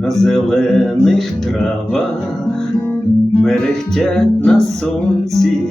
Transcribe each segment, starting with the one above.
На зелених травах мерехтять на сонці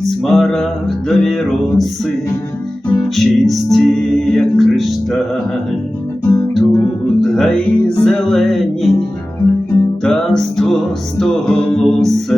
смарагдові роси, чисті, як кришталь, тут гаї зелені, таство стоголосе,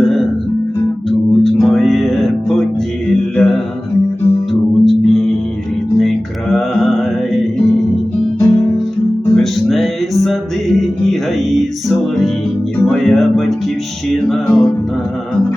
гаї солов'їні, моя батьківщина одна.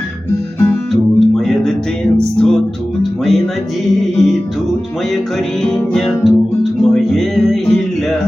Тут моє дитинство, тут мої надії, тут моє коріння, тут моє гілля,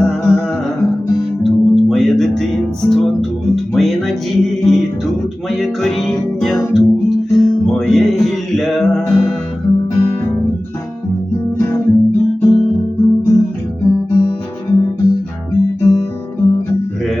тут моє дитинство, тут мої надії, тут моє коріння,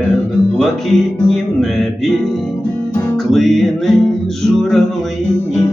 в блакитнім небі, клини журавлині,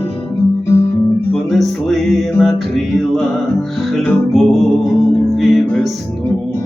понесли на крилах любов і весну.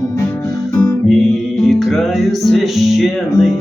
Мій краю священий,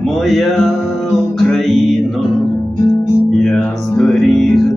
моя Україно, я з доріг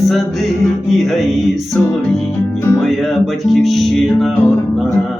сади і гаї солов'їні, моя батьківщина одна.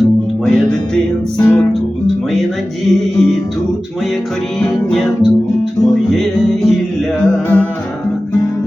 Тут моє дитинство, тут мої надії, тут моє коріння, тут моє гілля,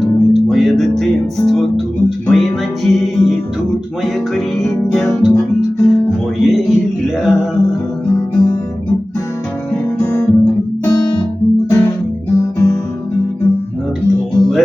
тут моє дитинство, тут мої надії, тут моє коріння,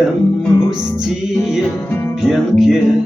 полем густіє п'янке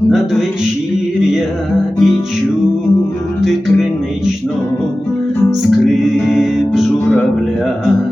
надвечір'я і чути криничного скрип журавля,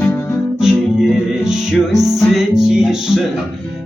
чи є щось святіше,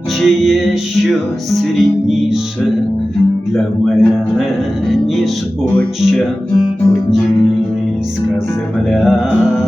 чи є щось рідніше для мене, ніж отча подільська земля.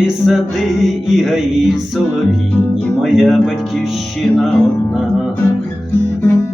Вишневі сади і гаї солов'їні, моя батьківщина одна.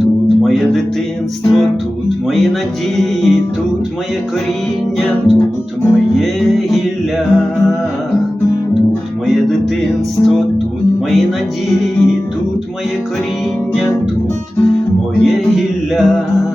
Тут моє дитинство, тут мої надії, тут моє коріння, тут моє гілля, тут моє дитинство, тут мої надії, тут моє коріння, тут моє гілля.